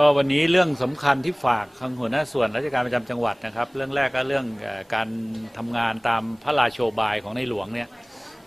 ก็วันนี้เรื่องสำคัญที่ฝากทางหัวหน้าส่วนราชการประจำจังหวัดนะครับ เรื่องแรกก็เรื่องการทำงานตามพระราโชบายของในหลวงเนี่ย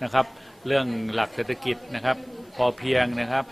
นะครับ เรื่องหลักเศรษฐกิจนะครับ พอเพียงนะครับ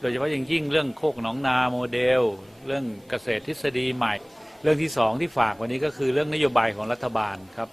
โดยเฉพาะอย่างยิ่งเรื่องโคกหนองนาโมเดล เรื่องเกษตรทฤษฎีใหม่ เรื่องที่สองที่ฝากวันนี้ก็คือเรื่องนโยบายของรัฐบาลครับ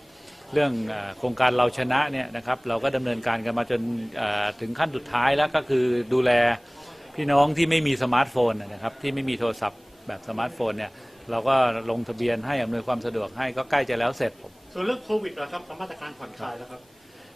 เรื่องโครงการเราชนะเนี่ยนะครับ เราก็ดำเนินการกันมาจนถึงขั้นสุดท้ายแล้วก็คือดูแล พี่น้องที่ไม่มีสมาร์ทโฟนนะครับที่ไม่มีโทรศัพท์แบบสมาร์ทโฟนเนี่ยเราก็ลงทะเบียนให้อำนวยความสะดวกให้ก็ใกล้จะแล้วเสร็จส่วนเรื่องโควิดนะครับมาตรการผ่อนคลายแล้วครับ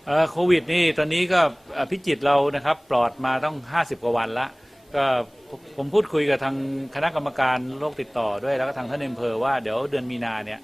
เอ่อโควิดนี่ตอนนี้ก็เอ่อพิจิตรเรานะครับปลอดมาต้อง 50 กว่าวันละก็ผมผมพูดคุยกับทางคณะกรรมการโรคติดต่อด้วยแล้วก็ทางท่านอำเภอว่าเดี๋ยวเดือนมีนาเนี่ย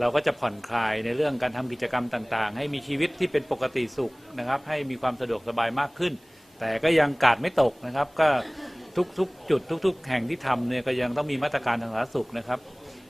เราก็จะผ่อนคลายในเรื่องการทำกิจกรรมต่างๆ ให้มีชีวิตที่เป็นปกติสุขนะครับให้มีความสะดวกสบายมากขึ้น แต่ก็ยังกาดไม่ตกนะครับ ก็ทุกๆจุดทุก ๆ แห่งที่ทำเนี่ยก็ยังต้องมีมาตรการทางสาธารณสุขนะครับ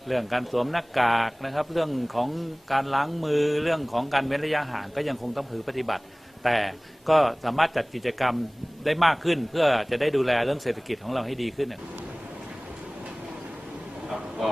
เรื่องการสวมหน้ากากนะครับ เรื่องของการล้างมือเรื่องของการเว้นระยะห่างก็ยังคงต้องถือปฏิบัติ แต่ก็สามารถจัดกิจกรรมได้มากขึ้น เพื่อจะได้ดูแลเรื่องเศรษฐกิจของเราให้ดีขึ้นครับก็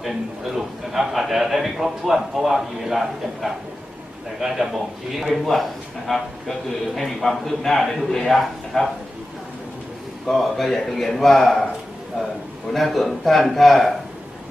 เป็นสรุปนะครับ อาจจะได้ไม่ครบถ้วนเพราะว่ามีเวลาที่จำกัด แต่ก็จะบ่งชี้ให้ถ้วนนะครับ ก็คือให้มีความคืบหน้าในทุกระยะนะครับ ก็ก็อยากจะเรียนว่าเอ่อหัวหน้าส่วนทุกท่านถ้า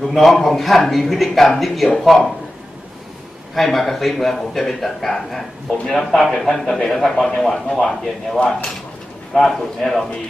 ลูกน้องของท่านมีพฤติกรรมที่เกี่ยวข้อง ให้มากระซิบแล้วผมจะไปจัดการให้ ผมได้รับทราบจากท่านเกษตรกรจังหวัดเมื่อวานเย็นเนี่ยว่าล่าสุดเนี่ยเรามี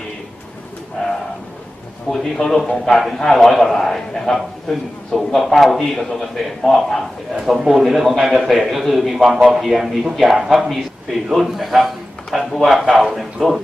เอ่อ ผู้ที่เข้าร่วมโครงการถึง 500 กว่ารายนะครับ ซึ่งสูงกว่าเป้าที่กระทรวงเกษตรมอบมาสมบูรณ์ในเรื่องของการเกษตรก็คือมีความพอเพียงมีทุกอย่างครับมี 4 รุ่นนะครับ ท่านผู้ว่าเก่าหนึ่งรุ่น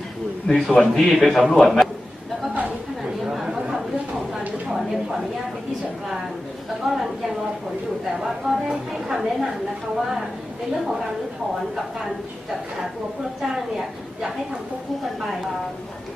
ในส่วนที่ไปสำรวจนะแล้วก็ตอนนี้ขณะนี้ค่ะก็ทำเรื่องของการรื้อถอนเนี่ยขออนุญาตไปที่ส่วนกลาง แล้วก็ยังรอผลอยู่แต่ว่าก็ได้ให้คำแนะนำนะคะว่าในเรื่องของการรื้อถอนกับการจัดหาตัวผู้รับจ้างเนี่ยอยากให้ทำควบ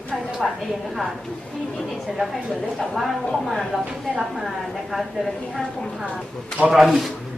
ทางจังหวัดเองนะคะที่ที่ติดเสร็จแล้วไปเหลือเรื่องจากว่างบประมาณเราเพิ่งได้รับมานะคะเดือนที่5กุมภาพันธ์เพราะท่าน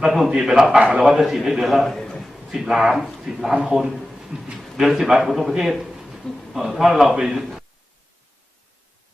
รัฐมนตรีไปรับปากแล้วว่าจะฉีดได้เดือนละสิบล้านสิบล้านคน เดือนสิบล้านคนทั่วประเทศเออถ้าเราไป